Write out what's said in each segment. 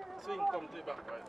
Swing, come to the back, right?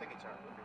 Take it, Charlie.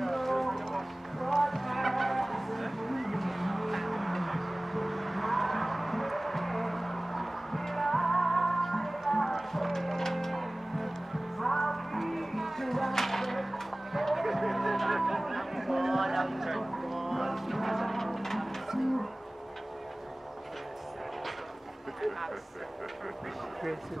Gracias.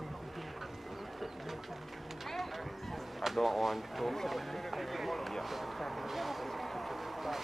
I don't want to. Yeah.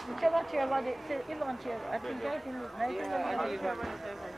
Whichever chair was it, say, even chair, I think I can, I can.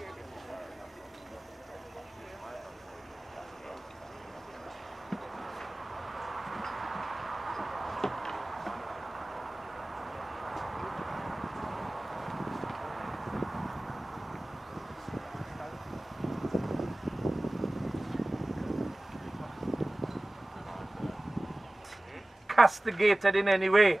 Castigated in any way.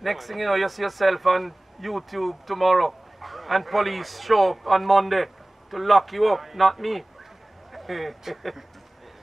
Next thing you know, you see yourself on YouTube tomorrow, and police show up on Monday to lock you up, not me.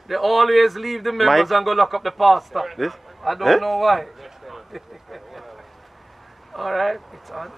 they always leave the members Mike? and go lock up the pastor. This? I don't Eh? know why. All right, it's on.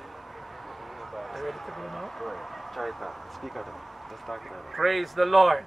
You ready to go now? Try it. Speak out. Just out. Praise the Lord.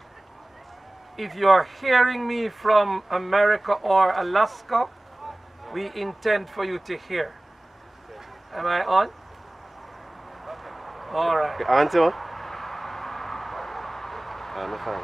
If you are hearing me from America or Alaska, we intend for you to hear. Am I on? All right. Okay, answer. I'm a fan.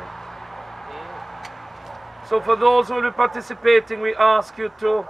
So, for those who will be participating, we ask you to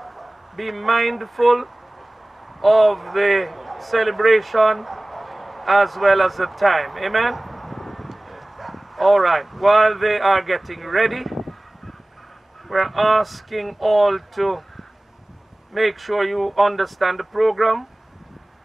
be mindful of the celebration as well as the time. Amen? All right. While they are getting ready, we're asking all to make sure you understand the program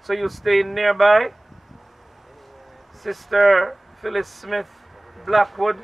so you stay nearby. Sister Phyllis Smith Blackwood.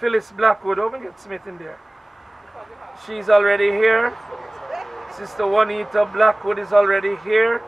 Phyllis Blackwood, open get Smith in there. She's already here. Sister Juanita Blackwood is already here.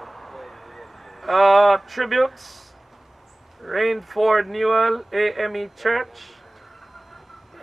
Uh, tributes. Rainford Newell AME Church.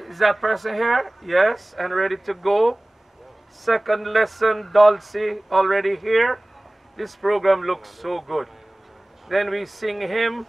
Is that person here? Yes, and ready to go. Second lesson, Dulcie, already here. This program looks so good. Then we sing hymn,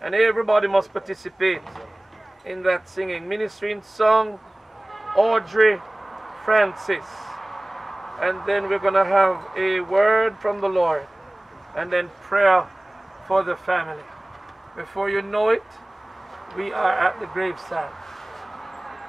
and everybody must participate in that singing. Ministry Ministering song, Audrey Francis. And then we're going to have a word from the Lord, and then prayer for the family. Before you know it, we are at the graveside,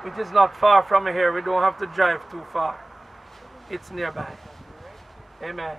which is not far from here. We don't have to drive too far, it's nearby. Amen.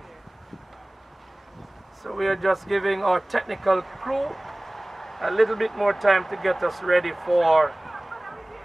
So we are just giving our technical crew a little bit more time to get us ready for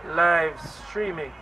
live streaming.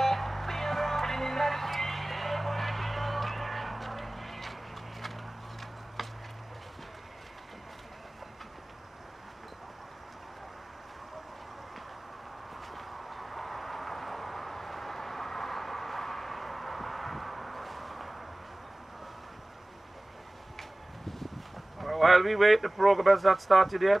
While we wait, the program has not started yet.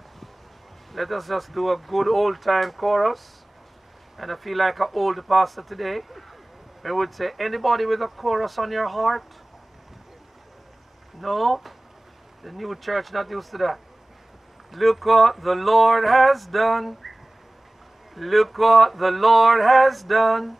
Let us just do a good old time chorus. And I feel like an old pastor today. I would say, anybody with a chorus on your heart? No? The new church not used to that. Look what the Lord has done. Look what the Lord has done.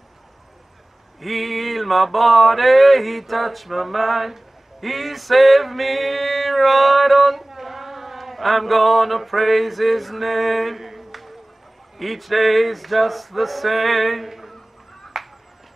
Heal my body, he touched my mind. He saved me right on. I'm gonna praise his name. Each day is just the same.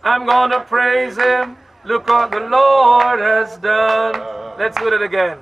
I'm gonna praise him. Look what the Lord has done. Let's do it again.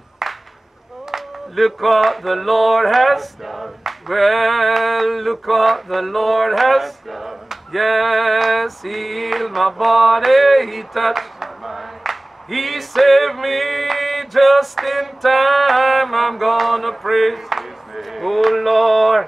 Look what the Lord has done. Well, look what the Lord has done. Yes, he healed my body, he touched my mind. He saved me just in time. I'm gonna praise his name. Oh Lord,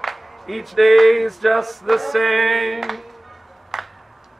each day is just the same.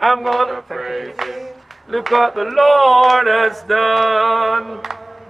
I'm gonna praise him. Look what the Lord has done.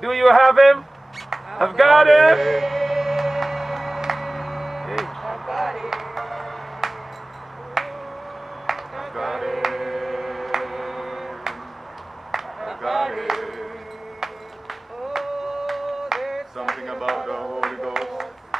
Do you have him? I've got him.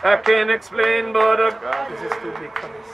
I can't explain, but uh, Got this it. is too big for this.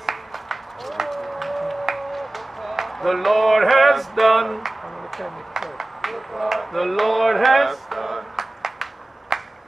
The Lord has done. The Lord has done.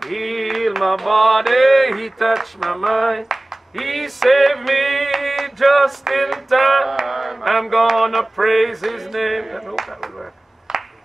healed my body. He touched my mind. He saved me just in time. I'm gonna praise His name. I hope that will work.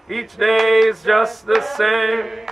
Each day is just the same.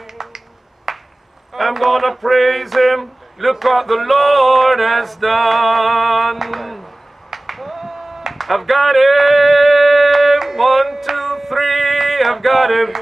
I'm gonna praise Him. Look what the Lord has done. I've got Him. One, two, three. I've got Him.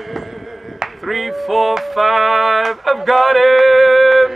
Three, four, five. I've got Him.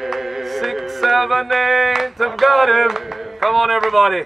Six, seven, eight. I've got Him. Come on, everybody.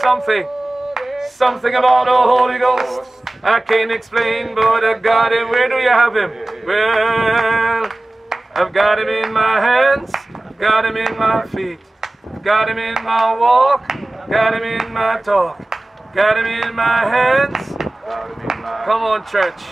Something. Something about the Holy Ghost. I can't explain, but I got Him. Where do you have Him? Well, I've got Him in my hands. Got Him in my feet. Got Him in my walk. Got Him in my talk. Got Him in my hands. Come on, church.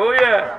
Oh, yeah.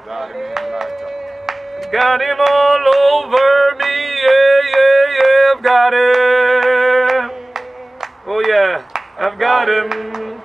Got him all over me. Yeah, yeah, yeah. I've got him. Oh, yeah. I've got him.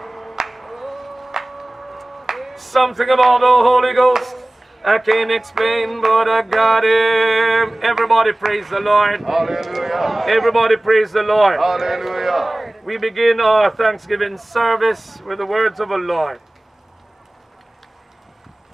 Something about the Holy Ghost. I can't explain, but I got him. Everybody praise the Lord. Hallelujah. Everybody praise the Lord. Hallelujah. We begin our Thanksgiving service with the words of the Lord.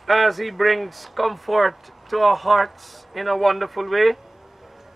As He brings comfort to our hearts in a wonderful way,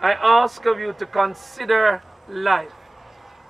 I ask of you to consider life.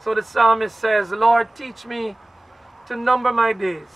So the psalmist says, Lord, teach me to number my days,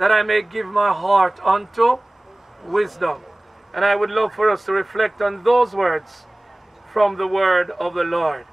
that I may give my heart unto wisdom. And I would love for us to reflect on those words from the word of the Lord.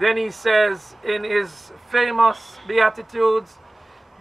Then he says in his famous Beatitudes,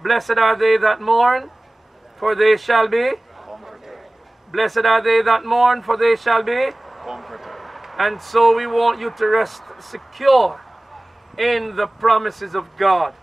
Blessed are they that mourn, for they shall be. Blessed are they that mourn, for they shall be. And so we want you to rest secure in the promises of God.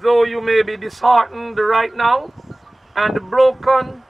Though you may be disheartened right now and broken,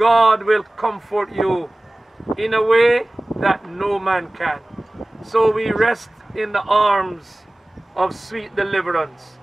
God will comfort you in a way that no man can. So we rest in the arms of sweet deliverance.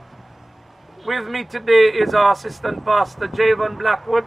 With me today is our assistant pastor, Javon Blackwood,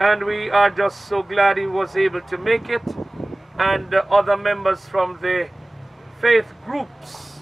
and we are just so glad he was able to make it, and the other members from the faith groups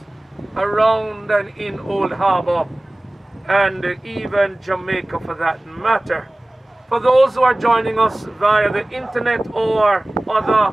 around and in Old Harbour, and even Jamaica for that matter. For those who are joining us via the internet or other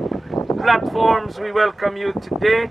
platforms, we welcome you today,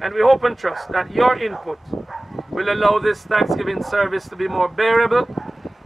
and we hope and trust that your input will allow this Thanksgiving service to be more bearable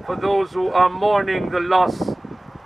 for those who are mourning the loss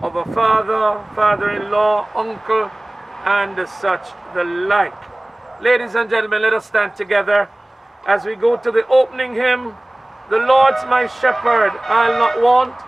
of a father, father-in-law, uncle, and such the like. Ladies and gentlemen, let us stand together as we go to the opening hymn. The Lord's my shepherd, I'll not want.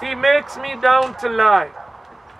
He makes me down to lie.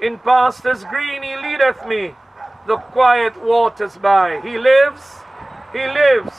In pastures green he leadeth me, the quiet waters by. He lives, he lives,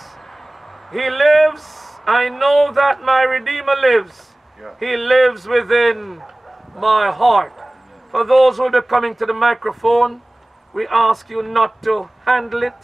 he lives. I know that my Redeemer lives. Yeah. He lives within my heart. For those who will be coming to the microphone, we ask you not to handle it,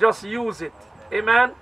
just use it. Amen?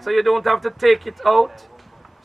So you don't have to take it out,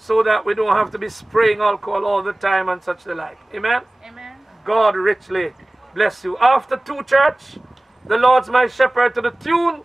so that we don't have to be spraying alcohol all the time and such the like. Amen? Amen. God richly bless you. After two church, the Lord's my shepherd to the tune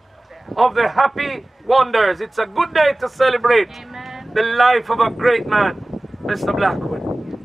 of the happy wonders. It's a good day to celebrate Amen. the life of a great man, Mr. Blackwood.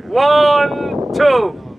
One, two.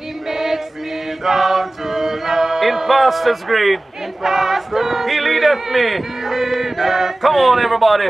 He makes me Down to lie. In pastor's green, in pastures. he leadeth me. leadeth Come on, everybody.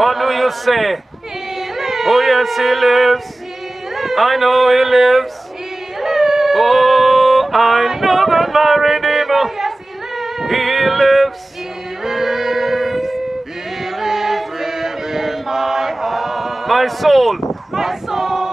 What do you say? He. Oh, yes, he lives. He lives. I know he lives. He lives. Oh, I know that my Redeemer, oh, Yes, he lives. he lives. He lives. He lives within my heart. My soul My soul is not restored.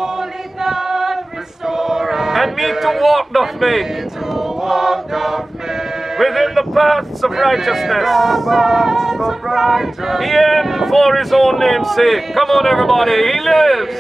And me to walk doth me To walk doth make. within the paths of righteousness. paths of for his own name's sake. Come on, everybody. He lives.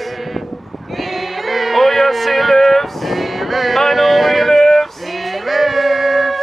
Oh, yes, he lives. I know he lives. He lives.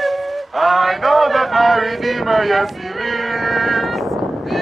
I know that my Redeemer, yes, He lives. He.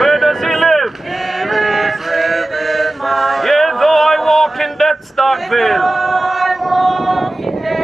Where does he live? He lives within my Yea, though I walk in death's dark vale,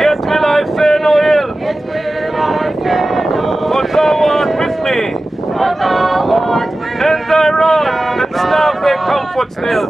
yet will I fear no ill. For thou art with me, and thy rod and staff they comfort still.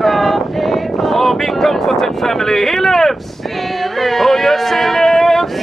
Oh, be comforted, family. He lives. Oh, yes, he lives.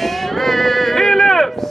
He lives.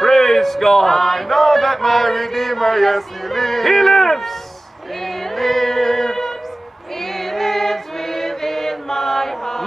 Praise God. I know that my Redeemer, yes, He lives. He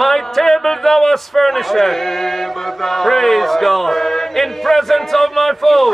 My table thou hast furnished. Praise God. In presence of my foes.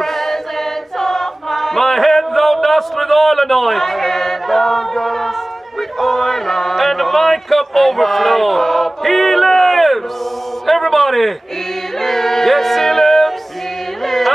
My head thou dost with oil anoint. And my cup overflow. He lives. Everybody. Yes, he lives.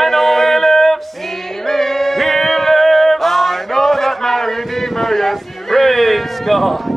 I know he lives. He lives. I know that my Redeemer, yes, He lives. Praise God.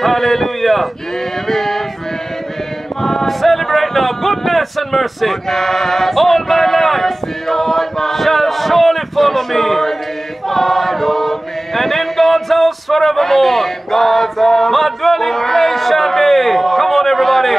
Hallelujah. He lives within my Celebrate now goodness and mercy. goodness All and my life mercy, all my shall life surely follow me. surely follow me. And in God's house forevermore. God's house My dwelling place shall be. Come on, everybody.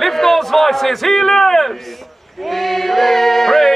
Lift those voices. He lives. He lives. Praise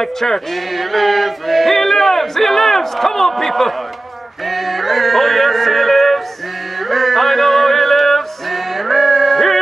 Like church. He lives. He lives. He lives. Come on, people. He lives. Oh, yes, he lives. He lives. I know he lives. He lives. He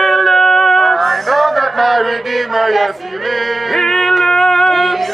I know that my Redeemer, yes, He lives. He lives.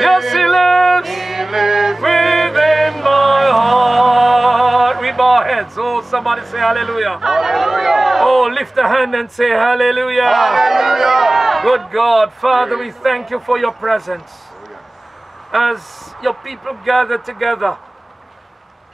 Yes, he lives. He lives. Within my heart. We bow our heads. Oh, somebody say hallelujah. hallelujah. Oh, lift a hand and say hallelujah. Hallelujah. Good God. Father, we thank you for your presence. As your people gather together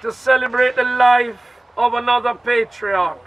to celebrate the life of another patriarch,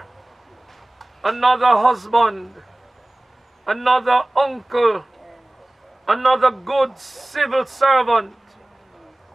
another husband, another uncle, another good civil servant,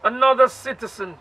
another citizen.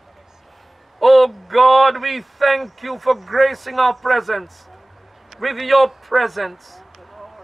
Oh God, we thank you for gracing our presence with your presence.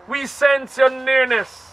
We sense your nearness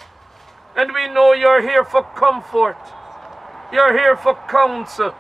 and we know you're here for comfort. You're here for counsel.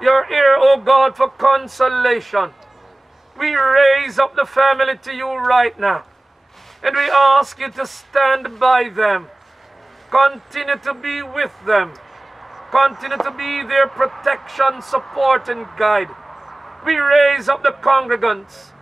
You're here, oh God, for consolation. We raise up the family to you right now. And we ask you to stand by them. Continue to be with them. Continue to be their protection, support, and guide. We raise up the congregants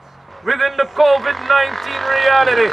within the COVID 19 reality.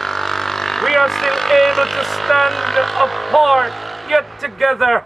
We are still able to stand apart, yet together,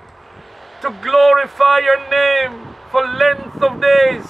to glorify your name for length of days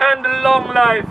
and long life.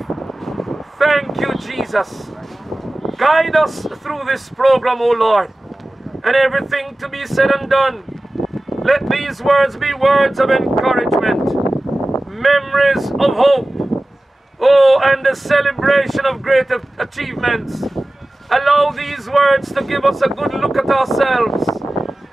Thank you, Jesus. Guide us through this program, O Lord, and everything to be said and done. Let these words be words of encouragement, memories of hope, oh, and the celebration of great achievements. Allow these words to give us a good look at ourselves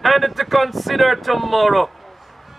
and to consider tomorrow.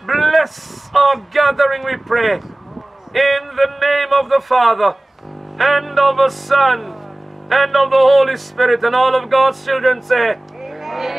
Bless our gathering, we pray, in the name of the Father, and of the Son, and of the Holy Spirit. And all of God's children say,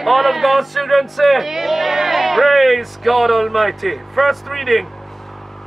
All of God's children say, Praise God Almighty. First reading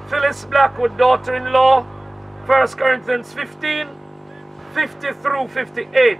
Phyllis Blackwood, daughter in law, 1 Corinthians 15 50 through 58.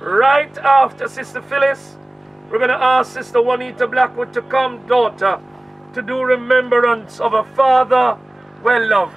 Right after Sister Phyllis, we're going to ask Sister Juanita Blackwood to come, daughter, to do remembrance of a father well loved.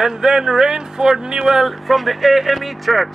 And then Rainford Newell from the AME Church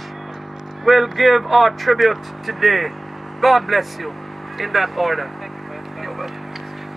will give our tribute today. God bless you in that order.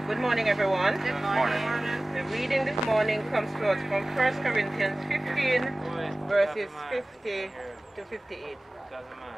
Good morning, everyone. Good morning. The reading this morning comes to us from 1 Corinthians 15, verses 50 to 58.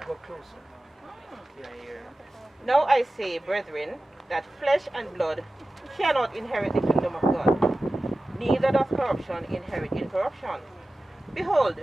Go closer. Now I say, brethren, that flesh and blood cannot inherit the kingdom of God, neither does corruption inherit incorruption. Behold,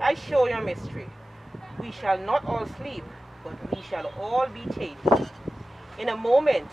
I show you a mystery. We shall not all sleep, but we shall all be changed. In a moment,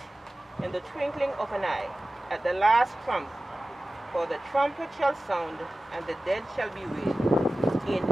in the twinkling of an eye, at the last trump, for the trumpet shall sound, and the dead shall be raised in.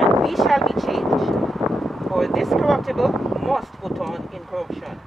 And we shall be changed. For this corruptible must put on incorruption,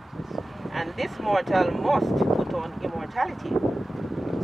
and this mortal must put on immortality.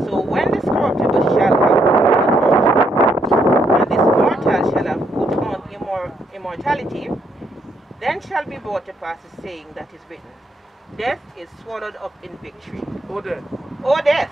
So when this corruptible shall have put on and this mortal shall have put on immor- immortality, then shall be brought to pass the saying that is written, Death is swallowed up in victory. Oh, there. O oh, death,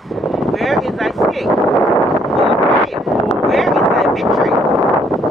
where is thy sting? O grave, where is thy victory?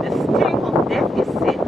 The sting of death is sin,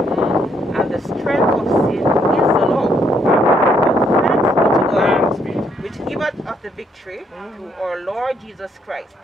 and the strength of sin is the law. But thanks be to God, which giveth us the victory through our Lord Jesus Christ.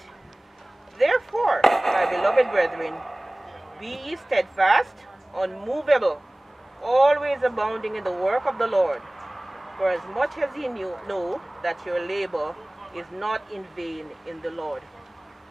Therefore, my beloved brethren, be ye steadfast, unmovable, always abounding in the work of the Lord. For as much as ye knew, know that your labor is not in vain in the Lord.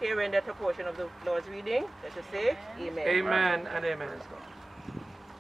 Here endeth a portion of the Lord's reading. Let us say, Amen. Amen and amen.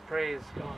Praise God.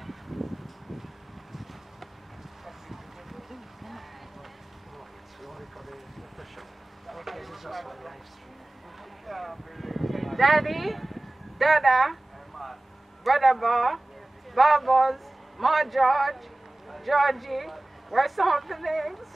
Daddy, Dada, Brother Bob, Bubbles, Ma George, Georgie, were some of the names.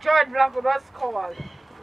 George Blackwood was called.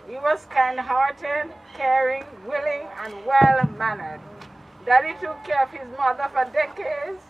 He was kind-hearted, caring, willing, and well-mannered. Daddy took care of his mother for decades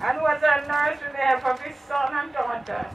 and was a nurse with the help of his son and daughter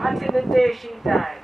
until the day she died,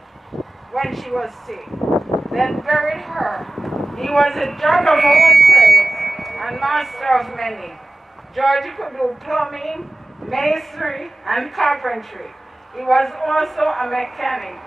when she was sick. Then buried her. He was a judge of all trades and master of many. Georgie could do plumbing, masonry, and carpentry. He was also a mechanic.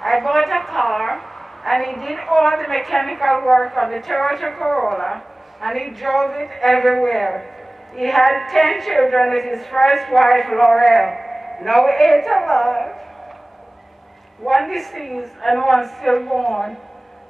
I bought a car, and he did all the mechanical work on the Toyota Corolla, and he drove it everywhere. He had 10 children with his first wife, Laurel, now eight alive, one deceased, and one stillborn.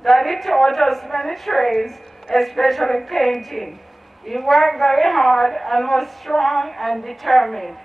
Daddy taught us many trades, especially painting. He worked very hard and was strong and determined.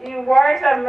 He worked at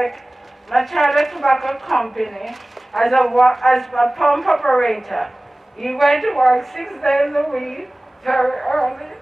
Machado Tobacco Company as a, as a pump operator. He went to work six days a week, very early.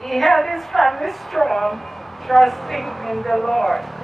He held his family strong, trusting in the Lord.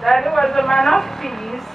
Daddy was a man of peace,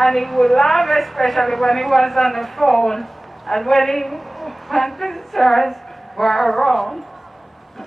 and he would laugh especially when he was on the phone and when he when visitors were around.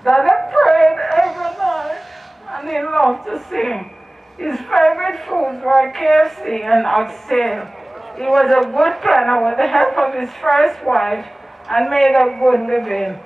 Daddy prayed every night, and he loved to sing. His favorite foods were KFC and oxtail. He was a good planner with the help of his first wife and made a good living.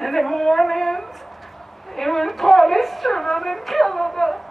In the mornings, he would call his children in Canada.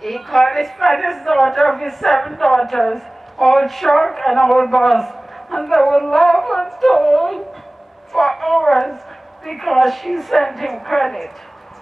He called his daughter of his seven daughters, old Chuck and old Buzz, and they would laugh and talk for hours because she sent him credit.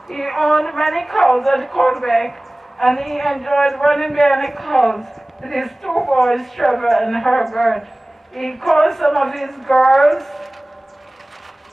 He owned many cows at Quebec, and he enjoyed running behind the cows with his two boys, Trevor and Herbert. He called some of his girls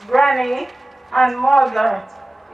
Granny and Mother.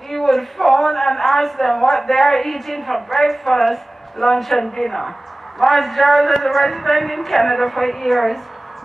He would phone and ask them what they are eating for breakfast, lunch, and dinner. Mars Gerald was a resident in Canada for years,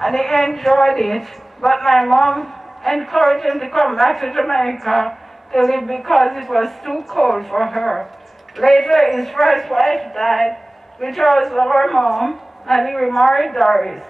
and he enjoyed it, but my mom encouraged him to come back to Jamaica to live because it was too cold for her. Later, his first wife died, which was our mom, and he remarried Doris.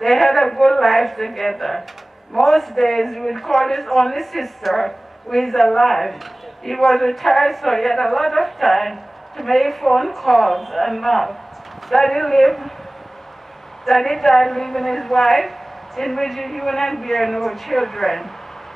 They had a good life together. Most days, he would call his only sister, who is alive. He was retired, so he had a lot of time to make phone calls and laugh. Daddy lived, Daddy died leaving his wife in which he and bear no children.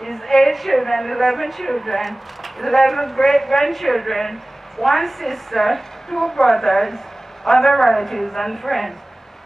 His eight children, 11 children, 11 great grandchildren, one sister, two brothers, other relatives and friends.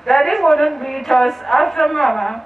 Daddy wouldn't beat us after Mama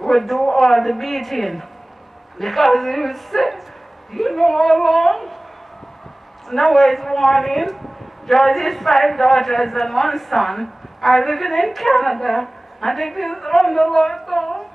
would do all the beating because he was say, you know how long? It's morning George's five daughters and one son are living in Canada, I and it is under lockdown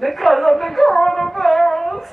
because of the coronavirus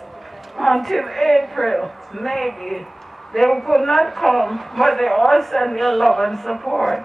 until April, maybe. They could not come, but they all send their love and support.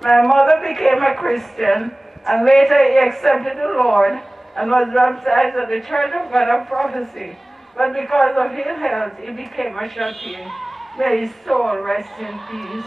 My mother became a Christian, and later he accepted the Lord and was baptized at the Church of God of Prophecy. But because of ill health, he became a Shakir. May his soul rest in peace.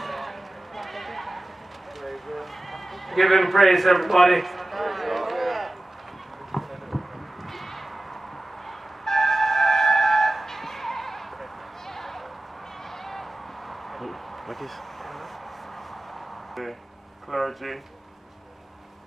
Give him praise, everybody. What is? the clergy,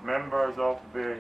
members of the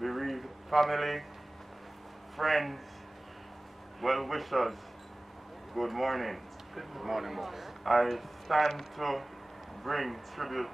bereaved family, friends, well wishers, good morning. Good morning, boss. I stand to bring tribute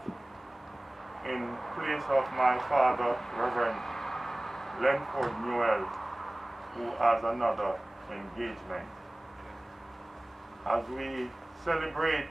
in place of my father, Reverend Lenford Newell, who has another engagement. As we celebrate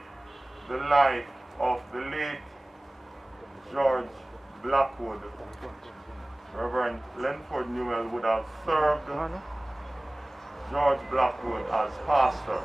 the life of the late George Blackwood, Reverend Lenford Newell would have served George Blackwood as pastor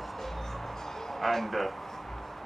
and uh,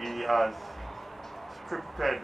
he has scripted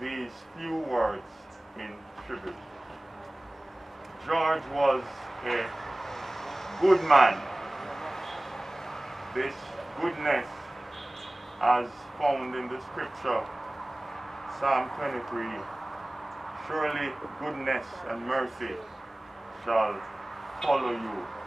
these few words in tribute. George was a good man. This goodness, as found in the scripture, Psalm 23, surely goodness and mercy shall follow you.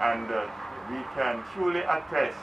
And uh, we can truly attest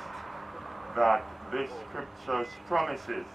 that this scripture's promises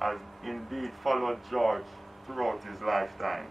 has indeed followed George throughout his lifetime.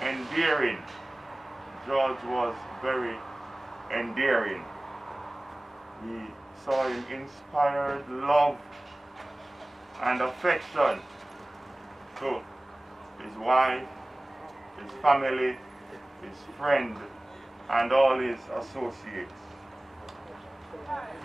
Endearing. George was very endearing. We saw him inspired love and affection to his wife, his family, his friend, and all his associates.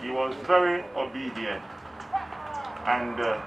He was very obedient, and uh,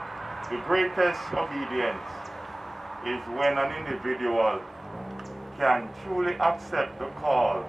the greatest obedience is when an individual can truly accept the call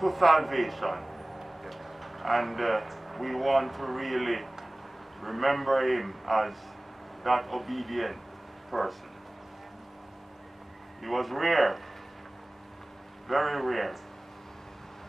to salvation. And uh, we want to really remember him as that obedient person. He was rare, very rare.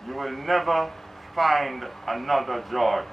You will never find another George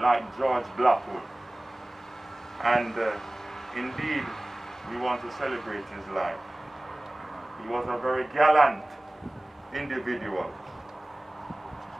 like George Blackwood. And uh, indeed, we want to celebrate his life. He was a very gallant individual.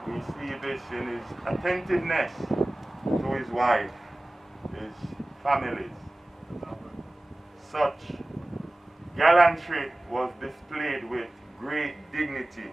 We see this in his attentiveness to his wife, his families. Such gallantry was displayed with great dignity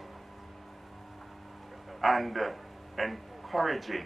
and uh, encouraging.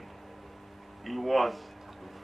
He was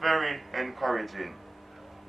very encouraging.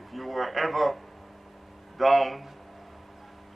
If you were ever down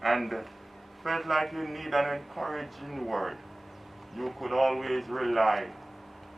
and felt like you need an encouraging word, you could always rely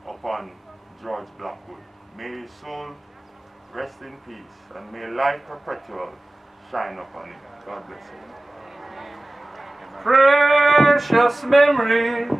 upon George Blackwood. May his soul rest in peace and may life perpetual shine upon him. God bless you. Precious memories,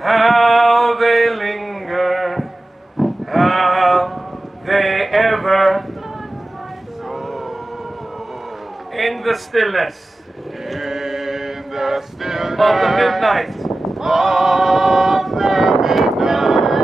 how they linger, how they ever in the stillness. In the stillness. Of the midnight. of the midnight,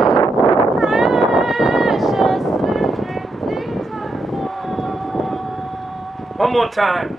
Precious living One more time.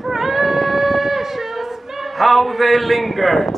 Precious How they linger,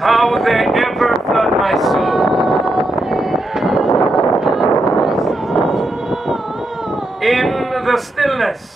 how they ever flood my soul. In the stillness,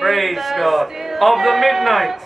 praise God, of the midnight.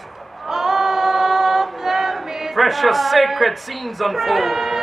Precious sacred scenes unfold.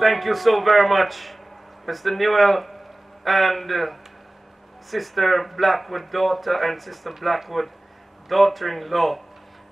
Thank you so very much, Mr. Newell and uh, Sister Blackwood, daughter, and Sister Blackwood, daughter in law,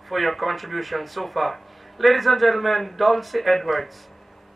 for your contribution so far. Ladies and gentlemen, Dulcie Edwards,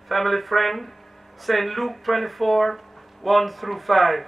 family friend, St. Luke 24, 1 through 5,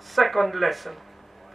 second lesson.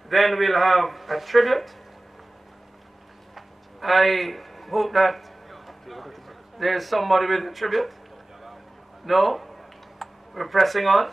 Then we'll have a tribute. I hope that there's somebody with a tribute. No? We're pressing on?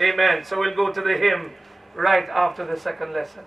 Amen. So we'll go to the hymn right after the second lesson.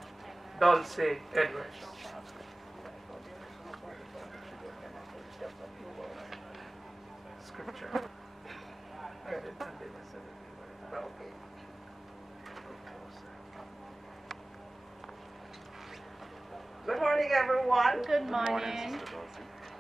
Dulcie Edwards. Scripture. Good morning, everyone. Good morning.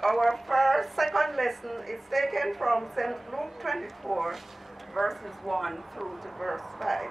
Our first second lesson is taken from St. Luke 24, verses 1 through to verse 5.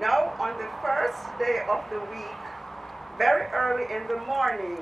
Now, on the first day of the week, very early in the morning,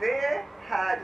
they had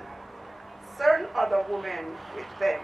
certain other women with them,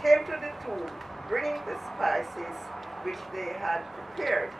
came to the tomb, bringing the spices which they had prepared.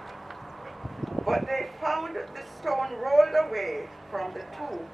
But they found the stone rolled away from the tomb.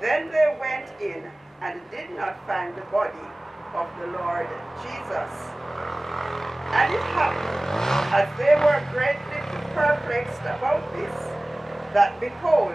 Then they went in and did not find the body of the Lord Jesus. And it happened, as they were greatly perplexed about this, that behold,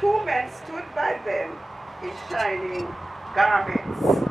two men stood by them in shining garments.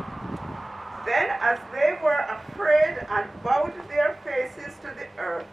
Then, as they were afraid and bowed their faces to the earth,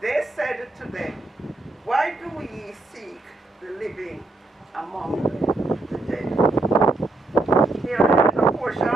they said to them, Why do ye seek the living among the dead? Here is a portion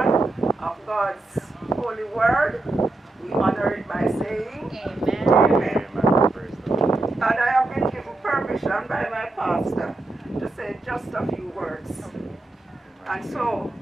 of God's holy word. We honor it by Amen. Amen. And I have been given permission by my pastor to say just a few words. And so,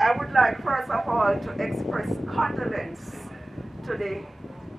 I would like first of all to express condolence to the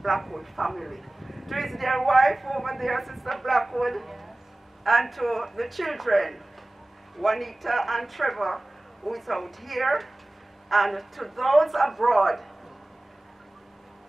Blackwood family. To his dear wife over there, Sister Blackwood, and to the children, Juanita and Trevor, who is out here, and to those abroad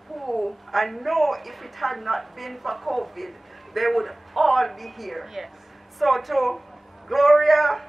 who I know if it had not been for COVID, they would all be here. Yes. So to Gloria,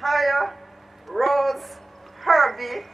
Haya, Rose, Herbie,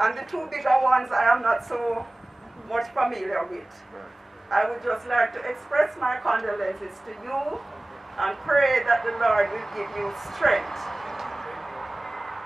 and the two bigger ones I am not so much familiar with. I would just like to express my condolences to you and pray that the Lord will give you strength.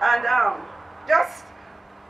And um, just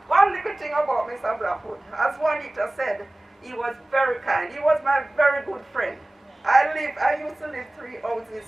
one little thing about Mr. Blackwood. As Juanita said, he was very kind. He was my very good friend. I live, I used to live three houses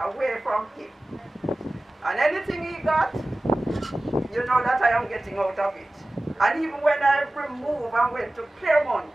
away from him. And anything he got, you know that I am getting out of it. And even when I removed and went to Claremont,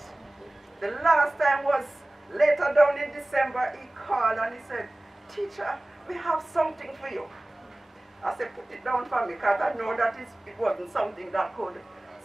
the last time was later down in December, he called and he said, teacher, we have something for you. I said, put it down for me because I know that it wasn't something that could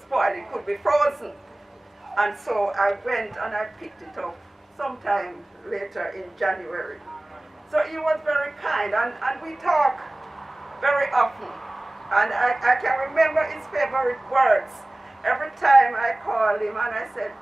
spoil. It could be frozen. And so I went and I picked it up sometime later in January. So he was very kind and, and we talk very often. And I, I can remember his favorite words. Every time I call him and I said,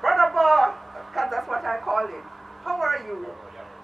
Brother Bob, because that's what I call him, how are you?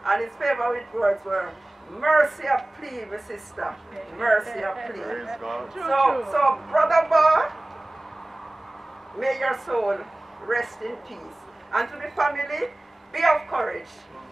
And his favorite words were, mercy of plea, my sister, mercy of plea. So, so Brother Bob, may your soul rest in peace. And to the family, be of courage.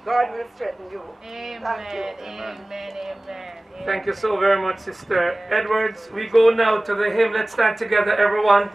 God will strengthen you. Amen. Thank you. Amen. Amen. Thank you so very much, Sister Edwards. We go now to the hymn. Let's stand together, everyone,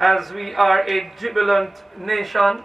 as we are a jubilant nation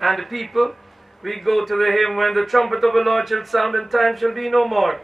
and the people. We go to the hymn when the trumpet of the Lord shall sound and time shall be no more.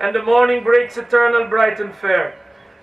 And the morning breaks eternal, bright and fair.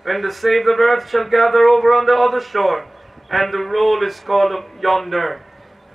When the saved of earth shall gather over on the other shore, and the roll is called up yonder,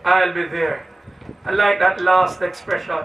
I'll be there. I like that last expression.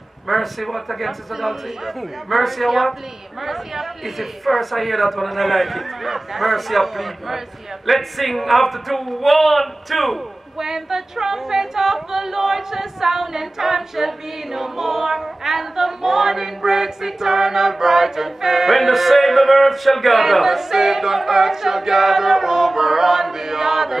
Mercy, what again, Sister Dulcie? Mercy, or what? Mercy. It's the first I hear that one and I like it. Mercy of plea. Let's sing after two. One, two. When the trumpet of the Lord shall sound and time shall be no more, and the morning breaks eternal, bright and fair. When the saved of earth shall gather, When the saved on earth shall gather over on the other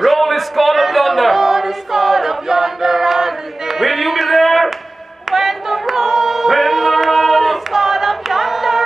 roll is called up the yonder. roll is called up yonder and there. Will you be there? When the roll When the roll- is called up yonder and we're there. When the roll When the roll is called up yonder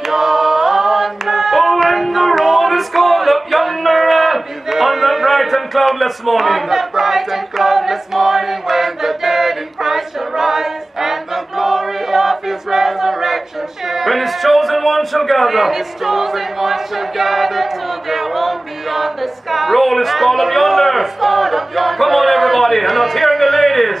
and cloudless On morning. the bright and cloudless morning when the dead in Christ shall rise, and the glory of his resurrection share. When his chosen one shall gather. When his chosen ones shall gather to their home beyond the sky. Roll is And called the yonder. roll is called up yonder. Come on, everybody. I'm not hearing the ladies.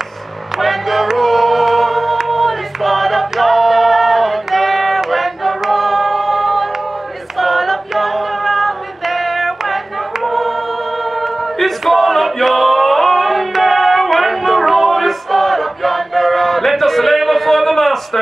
When the roll is called up yonder,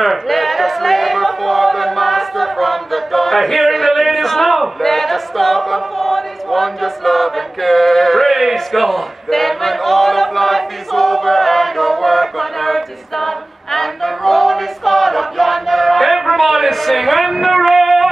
master. Let us labor for the master from the dawn. I'm hearing the ladies now. Let us stop upon his wondrous love and care. Praise God. Then when all of life is over and your work on earth is done, and the road is called up yonder, Everybody sing when the road.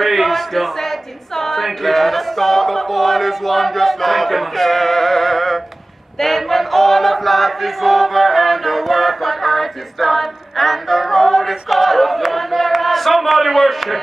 Praise God. to setting sun. Thank you, Let us talk of all his wondrous love and care. Then when all of life is over and the work on earth is done, and the road is called yonder, Somebody worship.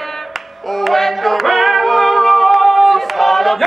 Oh, when the road is called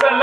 Oh,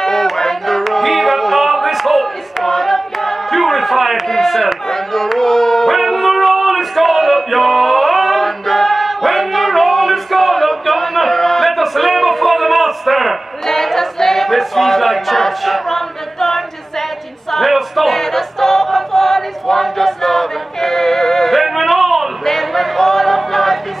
when the road He that hath this hope is called up yonder, purifieth himself. when the road When the road is called up yonder, when the road is called up yonder, let us labor for the master. Let us labor This for the like church. master from the dawn to setting sun. Let us talk. Let us talk of all his wondrous love and care. Then when all Then when all of life is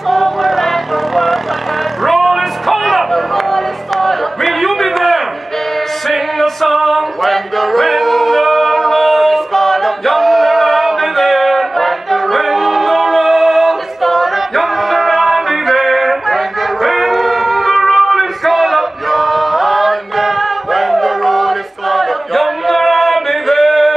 over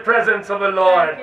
presence of the Lord.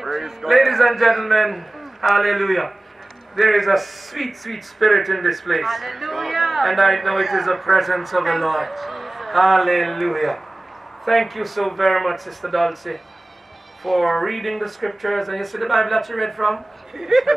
Ladies and gentlemen, hallelujah. There is a sweet, sweet spirit in this place. Hallelujah. And I know it is the presence of the Lord. Hallelujah. Thank you so very much, Sister Dulcie, for reading the scriptures. And you see the Bible that you read from?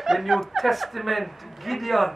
the New Testament, Gideon.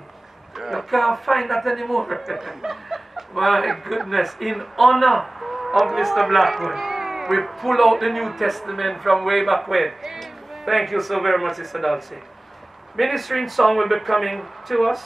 You can't find that anymore. My goodness, in honor of Mr. Blackwood, we pull out the New Testament from way back when. Thank you so very much, Sister Dulcie. Ministering song will be coming to us,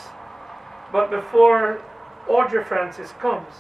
but before Audrey Francis comes,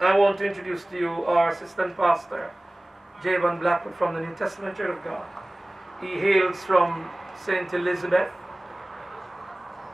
I want to introduce to you our assistant pastor, Javon Blackwood from the New Testament Church of God. He hails from St. Elizabeth,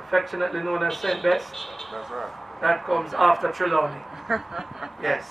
affectionately known as St. Bess. That's right. That comes after Trelawny. Yes.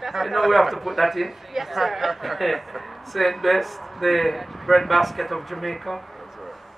You know we have to put that in. Yes, sir. St. Bess, the breadbasket of Jamaica.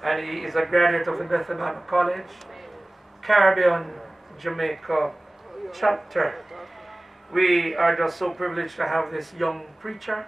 Right. And he is a graduate of the Bethel Bible College, Caribbean Jamaica chapter. We are just so privileged to have this young preacher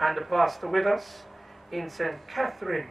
and the pastor with us in St. Catherine,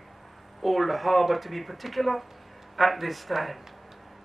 Old Harbour to be particular, at this time.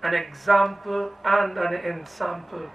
An example and an ensample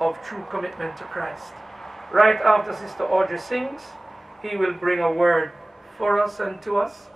of true commitment to Christ. Right after Sister Audrey sings, he will bring a word for us and to us,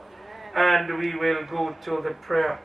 and we will go to the prayer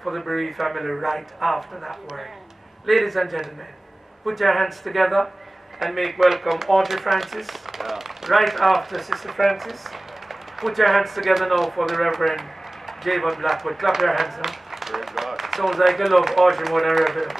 for the bereaved family right after that word. Ladies and gentlemen, put your hands together and make welcome Audrey Francis right after Sister Francis. Put your hands together now for the Reverend Javon Blackwood. Clap your hands now. Sounds like you love Audrey more than Reverend.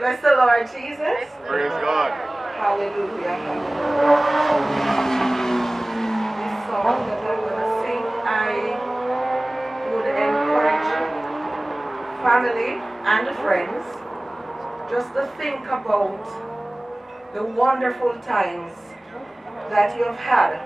Bless the Lord Jesus. Praise God. Hallelujah. This song that I'm going to sing, I would encourage family and friends just to think about the wonderful times that you've had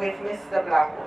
with Mr. Blackwood.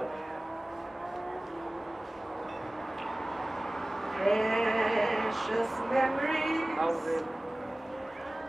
Precious memories,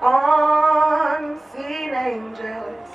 unseen angels,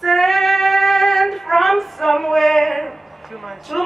sent from somewhere to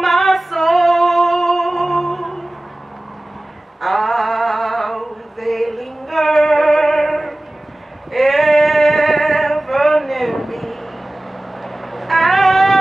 my soul. How they linger ever near me, and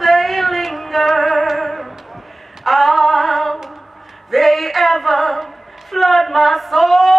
they linger, they ever flood my soul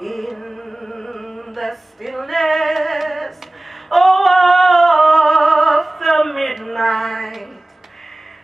in the stillness oh, of the midnight.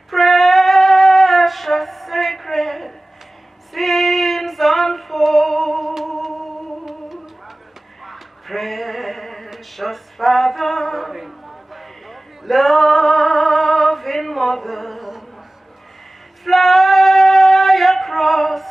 Precious sacred scenes unfold. Precious Father, loving Mother, fly across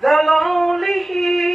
the lonely hills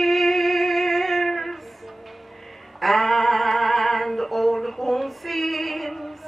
and old home scenes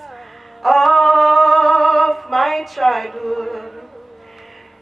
of my childhood.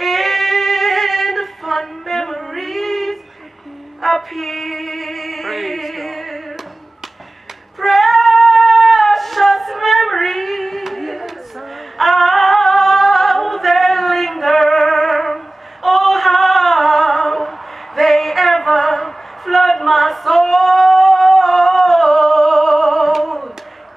In fun memories appear.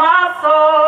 মাসো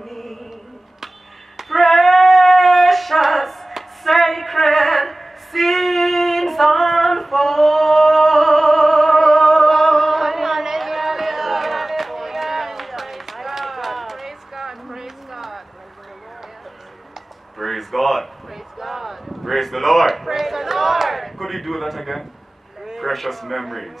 Precious memories.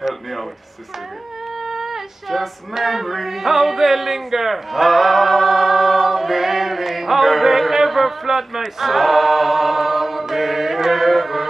Help me out, sister. Vic. Just memories. How they linger, How they linger. how they ever flood my soul. How they ever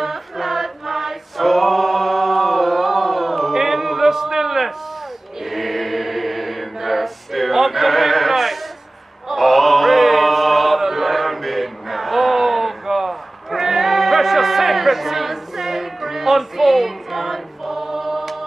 scenes unfold.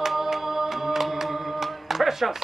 Precious.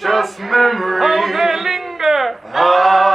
Just memories. How they linger. How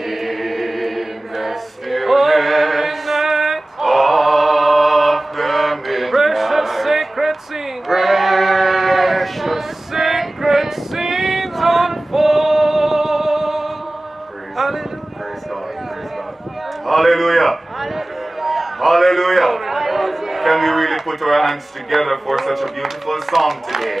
put our hands together for such a beautiful song today?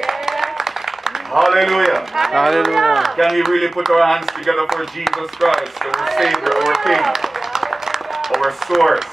Hallelujah. Hallelujah. Can we really put our hands together for Jesus Christ, our Savior, our King, our source?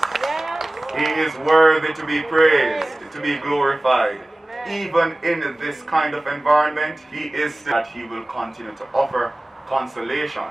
He is worthy to be praised, to be glorified. Even in this kind of environment, He is that He will continue to offer consolation.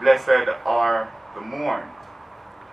Blessed are the mourn.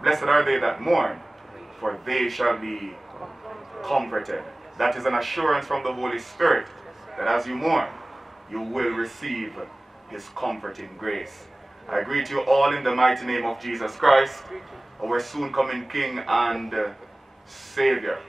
Blessed are they that mourn, for they shall be comforted. That is an assurance from the Holy Spirit that as you mourn, you will receive His comforting grace. I greet you all in the mighty name of Jesus Christ, our soon coming King and uh, Savior.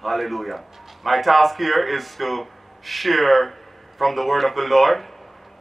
Hallelujah. My task here is to share from the word of the Lord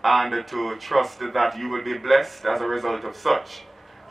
and to trust that you will be blessed as a result of such.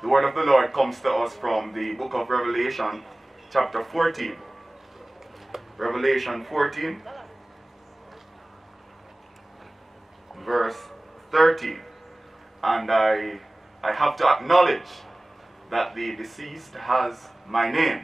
The word of the Lord comes to us from the book of Revelation, chapter 14. Revelation 14, verse 30. And I, I have to acknowledge that the deceased has my name.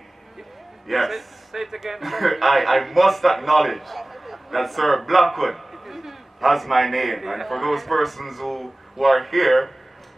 Yes. Say, say it again. I, I must acknowledge that Sir Blackwood has my name. And for those persons who, who are here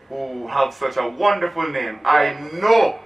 who have such a wonderful name, I know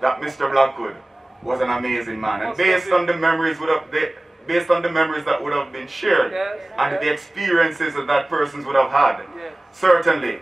that Mr. Blackwood was an amazing man. And based on the memories would have they, based on the memories that would have been shared Yes, and yes. the experiences that that persons would have had, Yes. certainly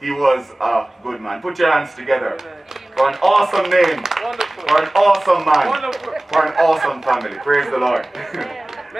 he was a good man. Put your hands together Amen. for an awesome name, Wonderful. for an awesome man, Wonderful. for an awesome family. Praise the Lord.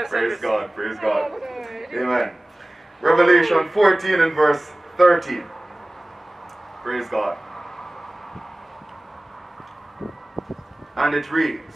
Praise God, praise God. Amen. Revelation 14 and verse 13. Praise God. And it reads,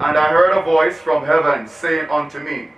And I heard a voice from heaven saying unto me,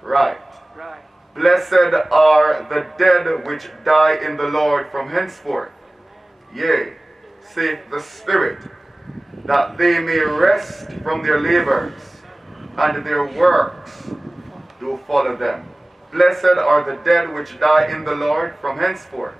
Right, Right. Blessed are the dead which die in the Lord from henceforth. Yea, saith the Spirit, that they may rest from their labors, and their works do follow them. Blessed are the dead which die in the Lord from henceforth.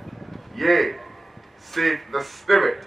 Yea, saith the Spirit,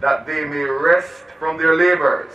that they may rest from their labors,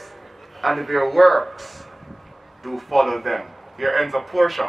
and their works do follow them. Here ends a portion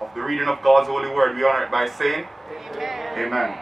of the reading of God's holy word. We honor it by saying, Amen. Amen.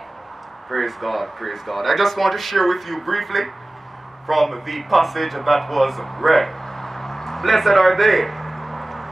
Praise God, praise God. I just want to share with you briefly from the passage that was read. Blessed are they,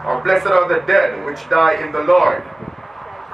or blessed are the dead which die in the Lord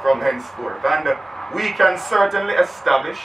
from henceforth. And we can certainly establish,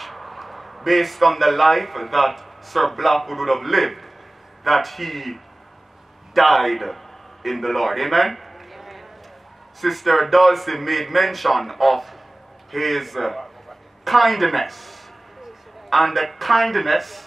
based on the life that Sir Blackwood would have lived, that he died in the Lord. Amen? Sister Dulcie made mention of his uh, kindness. And the kindness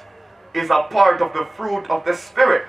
is a part of the fruit of the Spirit.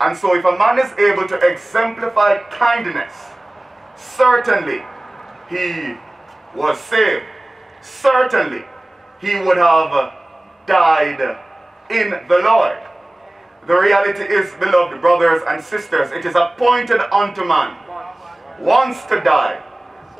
And so, if a man is able to exemplify kindness, certainly he was saved. Certainly he would have died in the Lord. The reality is, beloved brothers and sisters, it is appointed unto man once to die,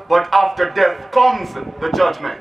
but after death comes the judgment.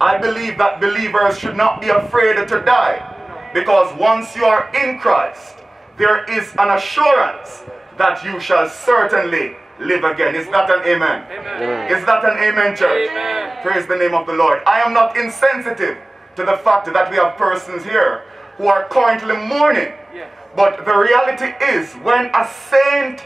I believe that believers should not be afraid to die because once you are in Christ, there is an assurance that you shall certainly live again. Is that an amen? Amen. Is that an amen, church? Amen. Praise the name of the Lord. I am not insensitive to the fact that we have persons here who are currently mourning. Yes. But the reality is, when a saint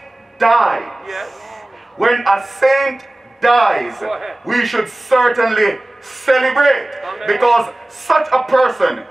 dies, Yes. when a saint dies, we should certainly celebrate Amen. because such a person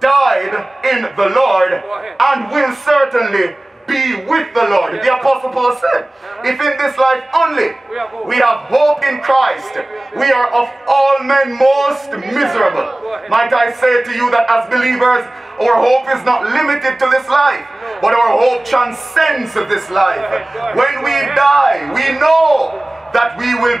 died in the Lord and will certainly be with the Lord. The Apostle Paul said, uh-huh. if in this life only We have hope. we have hope in Christ, we are of all men most miserable. Might I say to you that as believers, our hope is not limited to this life, but our hope transcends this life. Go ahead, go ahead, When we die, we know that we will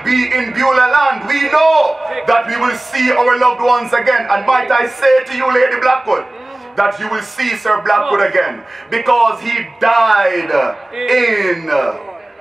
be in Beulah land. We know that we will see our loved ones again. And might I say to you, Lady Blackwood, mm. That you will see Sir Blackwood oh. again because he died in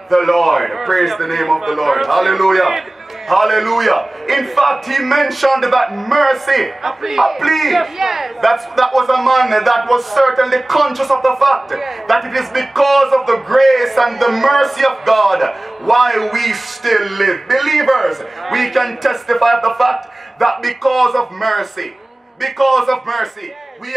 the Lord. Praise the name of the Lord. Hallelujah. Hallelujah. In fact, he mentioned that mercy, A plea. a plea. Yes. That's, that was a man that was certainly conscious of the fact that it is because of the grace and the mercy of God why we still live. Believers, we can testify of the fact that because of mercy, because of mercy, we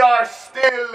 are still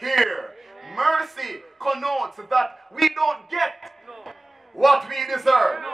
here. Mercy connotes that we don't get what we deserve.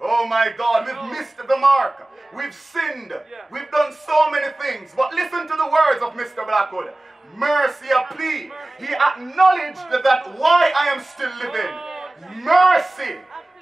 Oh my God, we've missed the mark. We've sinned. We've done so many things. But listen to the words of Mr. Blackwood. Mercy a plea. He acknowledged that why I am still living. Mercy.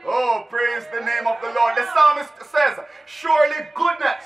Oh, praise the name of the Lord. The psalmist says, Surely goodness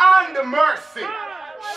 and mercy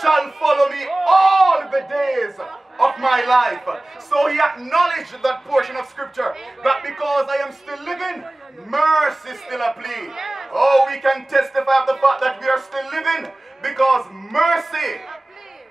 shall follow me all the days of my life. So he acknowledged that portion of scripture that because I am still living, mercy still a plea. Oh, we can testify of the fact that we are still living because mercy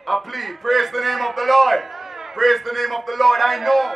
a plea. Praise the name of the Lord. Praise the name of the Lord. I know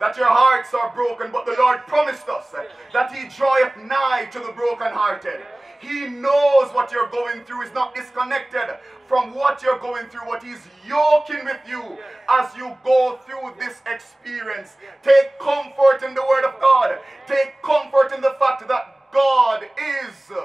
that your hearts are broken, but the Lord promised us that He draweth nigh to the brokenhearted. He knows what you're going through is not disconnected from what you're going through, what He's yoking with you as you go through this experience. Take comfort in the Word of God. Take comfort in the fact that God is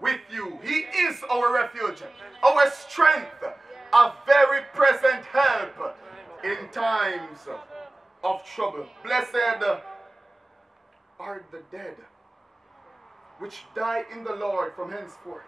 with you. He is our refuge, our strength, a very present help in times of trouble. Blessed are the dead which die in the Lord from henceforth.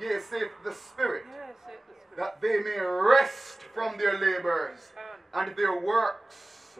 Yea, saith the Spirit, that they may rest from their labors and their works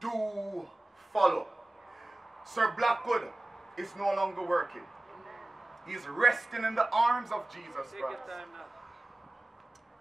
do follow. Sir Blackwood is no longer working. He's resting in the arms of Jesus Christ.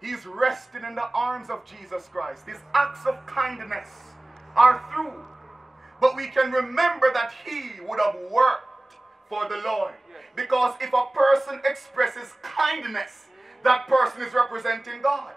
He's resting in the arms of Jesus Christ. His acts of kindness are through. But we can remember that he would have worked for the Lord. Because if a person expresses kindness, that person is representing God.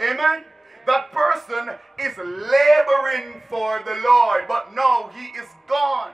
Amen. That person is laboring for the Lord, but no, he is gone.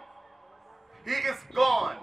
He is gone.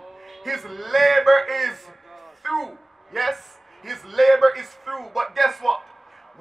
His labor is through. Yes, his labor is through. But guess what?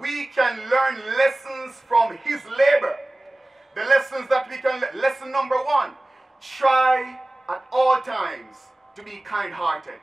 We can learn lessons from his labor. The lessons that we can, le- lesson number one, try at all times to be kind hearted.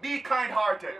Be kind hearted.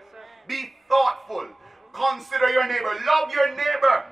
Be thoughtful. Consider your neighbor. Love your neighbor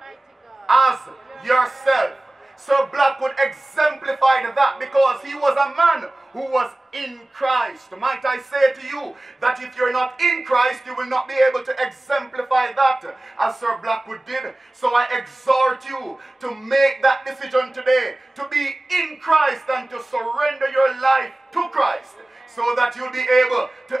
as yourself. Sir Blackwood exemplified that because he was a man who was in Christ. Might I say to you that if you're not in Christ, you will not be able to exemplify that as Sir Blackwood did. So I exhort you to make that decision today to be in Christ and to surrender your life to Christ so that you'll be able to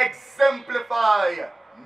exemplify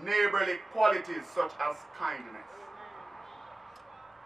neighborly qualities such as kindness.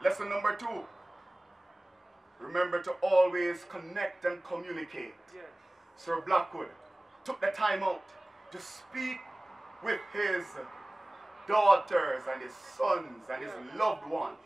Lesson number two. Remember to always connect and communicate. Sir Blackwood took the time out to speak with his daughters and his sons and his loved ones.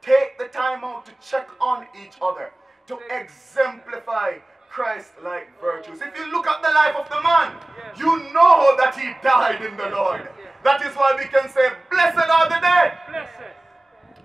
Take the time out to check on each other, to exemplify Christ-like virtues. If you look at the life of the man, you know that he died in the Lord. That is why we can say, blessed are the dead.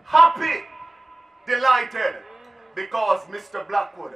Happy, delighted, mm. because Mr. Blackwood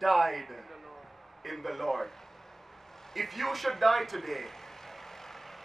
died in the Lord. If you should die today,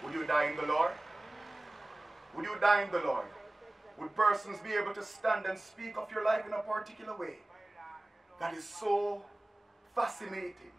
would you die in the Lord? Would you die in the Lord? Would persons be able to stand and speak of your life in a particular way? That is so fascinating.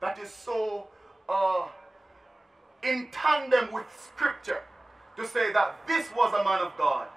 That is so uh, in tandem with Scripture to say that this was a man of God.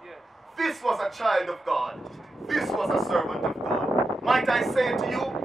This was a child of God. This was a servant of God. Might I say to you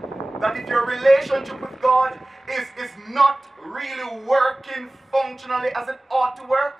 that if your relationship with God is, is not really working functionally as it ought to work,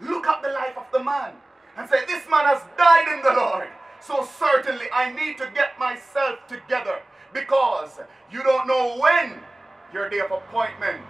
look at the life of the man and say, This man has died in the Lord. So certainly I need to get myself together because you don't know when your day of appointment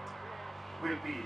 will be.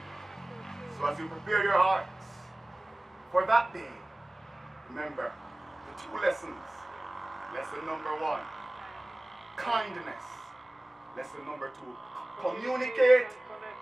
So as you prepare your hearts for that day, remember the two lessons. Lesson number one, kindness. Lesson number two, communicate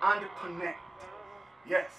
and connect. Yes,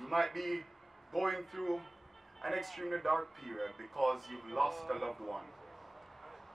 you might be going through an extremely dark period because you've lost a loved one.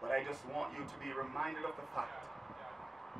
But I just want you to be reminded of the fact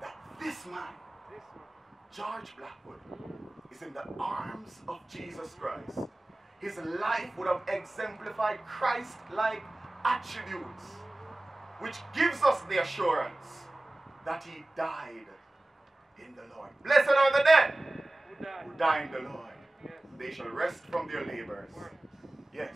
that this man, George Blackwood, is in the arms of Jesus Christ. His life would have exemplified Christ like attributes, which gives us the assurance that he died in the Lord. Blessed are the dead who die in the Lord. They shall rest from their labors. Yes.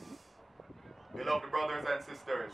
Beloved brothers and sisters,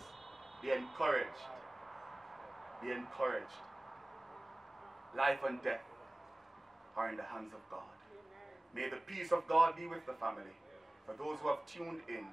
be encouraged. Be encouraged. Life and death are in the hands of God. May the peace of God be with the family. For those who have tuned in,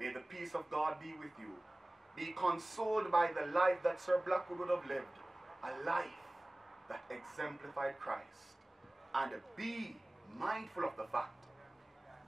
may the peace of God be with you. Be consoled by the life that Sir Blackwood would have lived, a life that exemplified Christ. And be mindful of the fact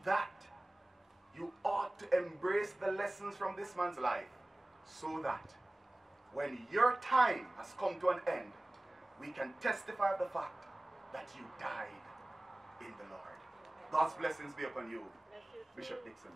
that you ought to embrace the lessons from this man's life so that when your time has come to an end, we can testify of the fact that you died in the Lord. God's blessings be upon you, Bishop Dixon.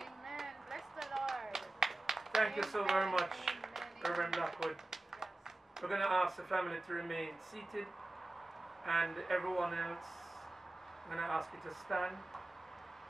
Amen. Bless the Lord. Thank you so very much, Reverend Blackwood. We're going to ask the family to remain seated, and everyone else, I'm going to ask you to stand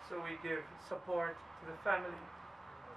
so we give support to the family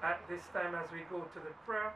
at this time as we go to the prayer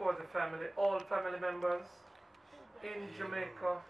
for the family, all family members in Jamaica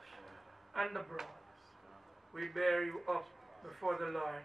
and abroad. We bear you up before the Lord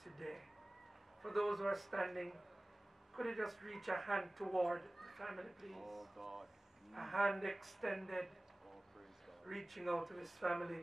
today. For those who are standing, could you just reach a hand toward the family, please? Oh God. Mm. A hand extended, Oh reaching out to his family.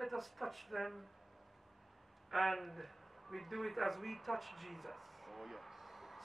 Let us touch them, and we do it as we touch Jesus, Oh yes.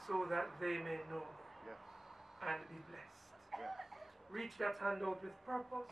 so that they may know Yes. and be blessed. Yes. Reach that hand out with purpose,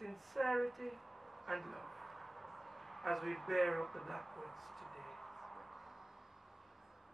sincerity, and love as we bear up the today.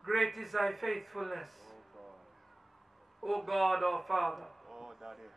Great is thy faithfulness, Oh God. O God our Father. Oh Daddy.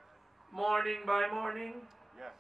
Morning by morning, Yes.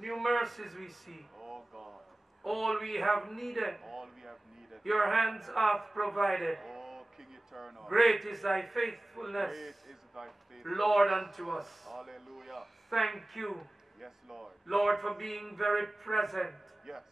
new mercies we see. Oh God. All we have needed, All we have needed. your hands hath provided. Oh King Eternal. Great is thy faithfulness, Great is thy faithfulness. Lord, unto us. Hallelujah. Thank you, Yes, Lord. Lord, for being very present Yes.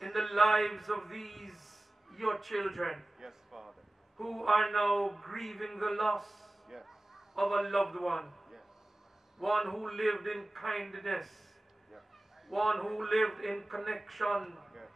in the lives of these, your children, Yes, Father. Who are now grieving the loss Yes. of a loved one, Yes. one who lived in kindness, Yes. one who lived in connection, Yes.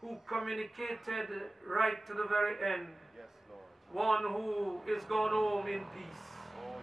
who communicated right to the very end, Yes, Lord. one who is gone home in peace. Oh.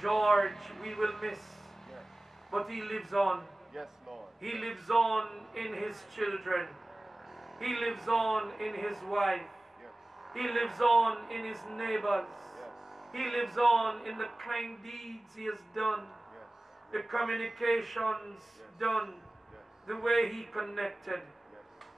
George, we will miss, Yes. but he lives on. Yes, Lord. He lives on in his children. He lives on in his wife. He lives on in his neighbors. Yes. He lives on in the kind deeds he has done, Yes. the communications done, Yes. the way he connected.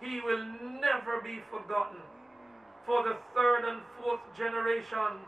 He will never be forgotten. Mm. For the third and fourth generations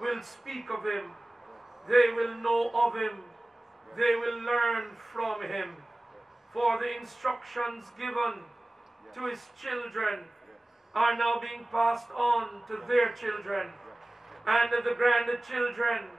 will speak of him. They will know of him. They will learn from him. For the instructions given to his children. Are now being passed on to their children. And the grandchildren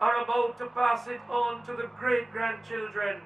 are about to pass it on to the great grandchildren.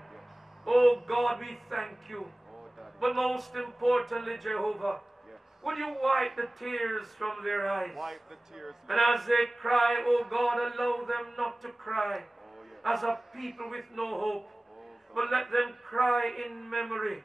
Oh God, we thank you. But most importantly, Jehovah, would you wipe the tears from their eyes? Wipe the tears. And as they cry, oh God, allow them not to cry Oh yes. as a people with no hope, Oh but let them cry in memory.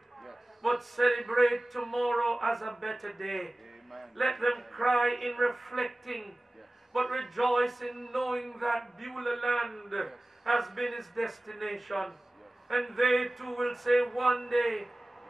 But celebrate tomorrow as a better day. Amen. Let them cry in reflecting, Yes. but rejoice in knowing that Beulah land Yes. has been his destination. Yes. And they too will say, one day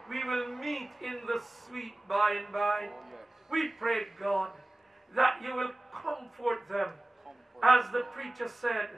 we will meet in the sweet by and by. Oh. We pray, God, that you will comfort them. Comfort. As the preacher said.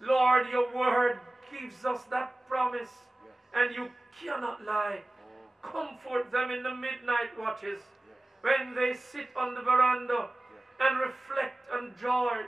Lord, your word gives us that promise, and you cannot lie. Comfort them in the midnight watches when they sit on the veranda and reflect on George.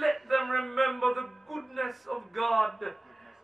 Let them remember the goodness of God.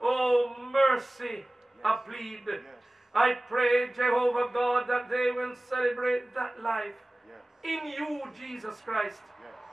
Oh, mercy, I plead. I pray, Jehovah God, that they will celebrate that life in you, Jesus Christ,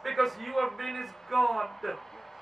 because you have been his God,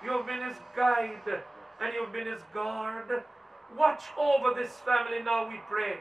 you have been his guide, and you've been his guard. Watch over this family now, we pray,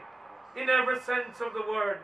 in every sense of the word.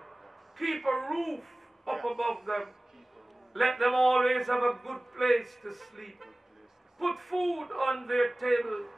Keep a roof up above them. Keep a room. Let them always have a good place to sleep. Good place to Put food on their tables.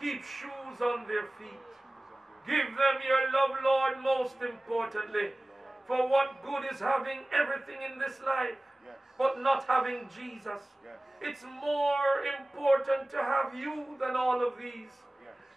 Keep shoes on their feet. Give them your love, Lord, most importantly. For what good is having everything in this life, but not having Jesus? It's more important to have you than all of these.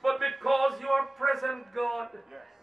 But because you are present, God.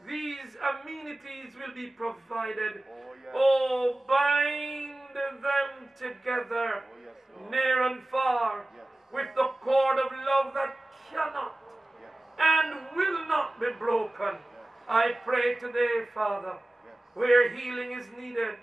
These amenities will be provided. Oh, yes. Oh, bind them together, Oh, yes, near and far, Yes. with the cord of love that cannot and will not be broken. I pray today, Father, where healing is needed,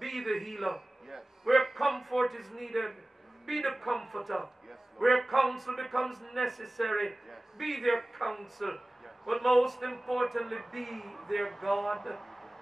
be the healer. Where comfort is needed, mm. be the comforter. Where counsel becomes necessary, be their counsel. But most importantly, be their God.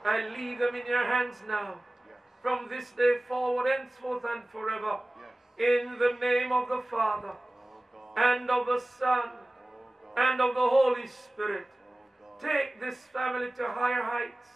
I leave them in your hands now, Yes. from this day forward, henceforth and forever. Yes. In the name of the Father, Oh, and of the Son, Oh, and of the Holy Spirit. Oh, Take this family to higher heights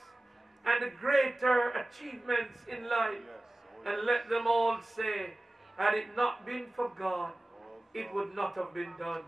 and greater achievements in life. Yes. Oh, And let them all say, had it not been for God, Oh, it would not have been done.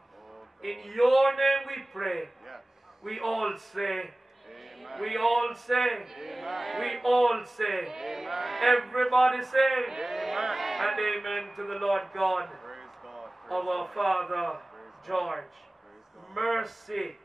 God. In your name we pray. Yes. We all say, Amen. we all say, Amen. we all say, Amen. everybody say, Amen. and amen to the Lord God Praise God. Praise of our God. Father George. Praise God. Mercy,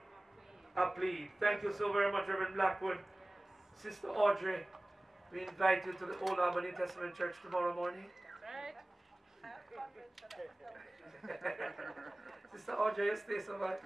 I plead. Thank you so very much, Reverend Blackwood. Sister Audrey, we invite you to the Old Albany Testament Church tomorrow morning. Sister Audrey, you stay so much.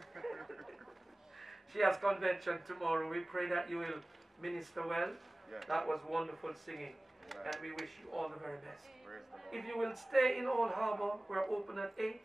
she has convention tomorrow. We pray that you will minister well. Yes. That was wonderful singing. Amen. And we wish you all the very best. The. If you will stay in Old Harbour, we're open at 8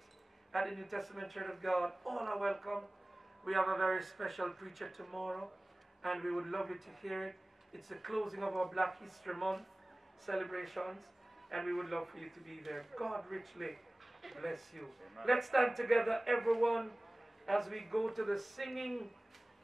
at the New Testament Church of God. All are welcome. We have a very special preacher tomorrow, and we would love you to hear it. It's the closing of our Black History Month celebrations, and we would love for you to be there. God richly bless you. Amen. Let's stand together, everyone, as we go to the singing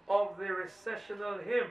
of the recessional hymn.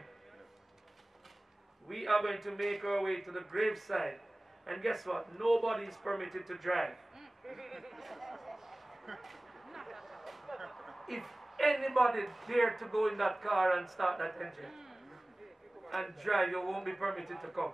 We are going to make our way to the graveside. And guess what? Nobody is permitted to drive. if anybody dare to go in that car and start that engine and drive, you won't be permitted to come.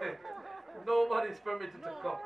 Nobody is permitted to come.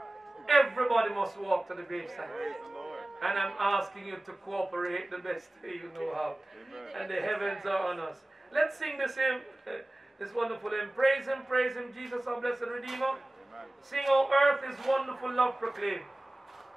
Everybody must walk to the graveside. Praise the Lord. And I'm asking you to cooperate the best way you know how. Amen. And the heavens are on us. Let's sing this hymn, uh, this wonderful hymn. Praise Him, praise Him, Jesus, our blessed Redeemer. Amen. Sing, O earth, His wonderful love proclaim.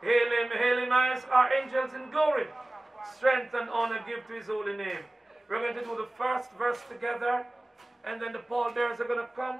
Hail Him, hail Him as our angels in glory. Strength and honor give to His holy name. We're going to do the first verse together, and then the pallbearers are going to come.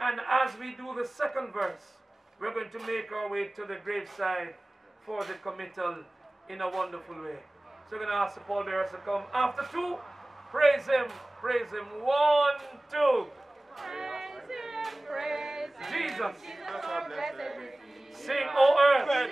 And as we do the second verse, we're going to make our way to the graveside for the committal in a wonderful way. So we're going to ask the pallbearers to come. After two, praise Him, praise Him. One, two. Praise him, praise Jesus. Oh, Sing, O earth,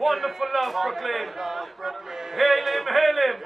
wonderful love proclaim. Hail Him, hail Him.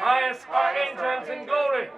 Highest our angels in glory.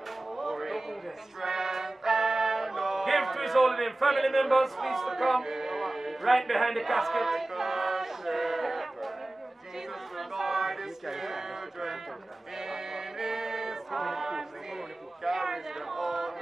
Give to His holy name. Family members, please to come. Right behind the casket. Jesus will guide his children in his arms. He carries them all.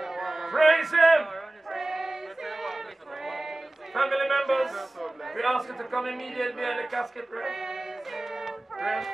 Praise Him. Family members, we ask you to come immediately behind the casket. Right? Right?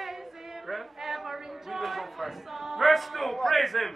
Right? We will go first. Verse 2, praise Him.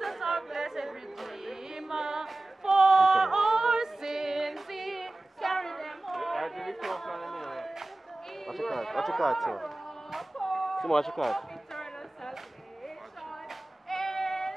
Jesus, our blessed Redeemer, for our sins He carried them all. Watch your card, watch your card, sir. Come on, watch your card. Eternal salvation. In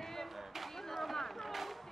Him, Jesus,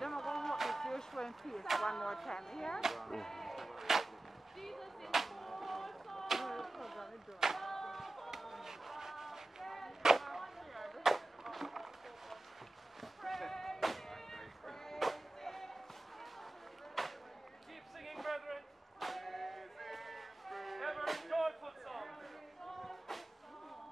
Them are going to you, show and face one more time, yeah? Mm.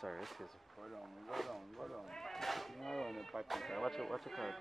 Sorry, excuse me. Go down, go down, go down. You know, run the party. Okay, watch your, watch your card.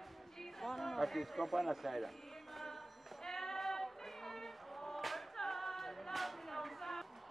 Party is come on the.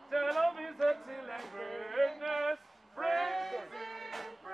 Tell of his excellent greatness. Praise him,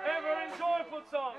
ever in joyful song.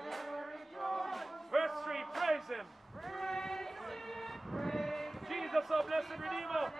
Verse 3, praise him. Jesus, our blessed Redeemer.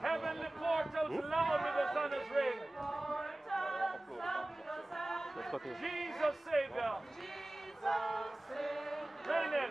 Heavenly portals loud with the thunder's ring. Let's. Jesus, Savior. Reign him.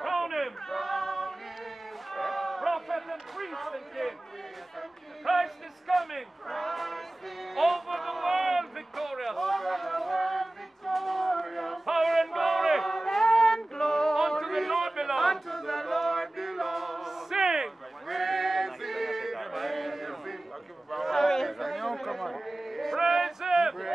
Crown him. Prophet and priest and king. Christ is coming. Over the world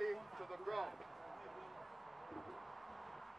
body to the ground,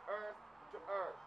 earth to earth,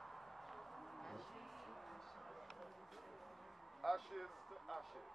ashes to ashes.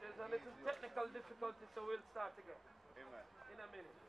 There's a little technical difficulty, so we'll start again Amen. in a minute.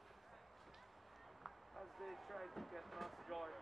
As they try to get Master George.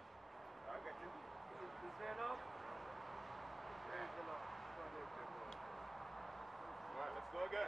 Is, is there enough? Praise the Lord. Alright, let's go again.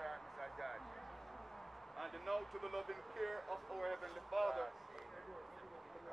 And now to the loving care of our Heavenly Father,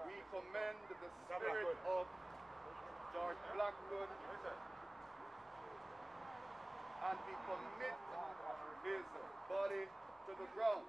we commend the spirit of George Blackwood and we commit his body to the ground.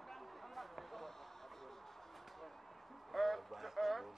Earth to earth,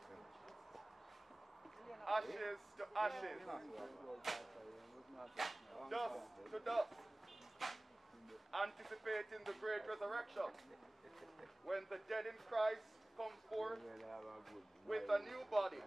ashes to ashes, dust to dust, anticipating the great resurrection when the dead in Christ come forth with a new body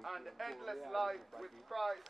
and endless life with Christ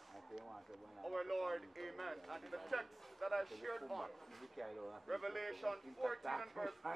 our Lord. Amen. And in the text that I shared on, Revelation 14 and verse 30,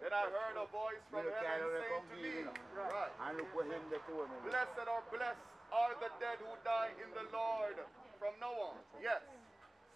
then I heard a voice from heaven saying to me, right. Blessed or blessed are the dead who die in the Lord from now on. Yes,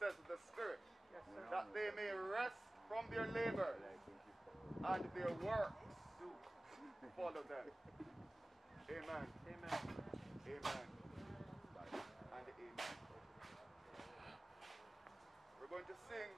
says the Spirit, that they may rest from their labor and their works follow them. Amen. Amen. Amen. And amen. We're going to sing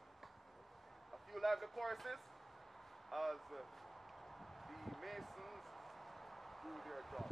a few lively choruses as uh, the Masons do their job.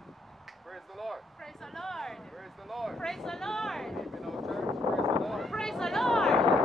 Praise the Lord. Praise the Lord. Praise the Lord. Praise the Lord. In our church, praise the Lord. Praise the Lord.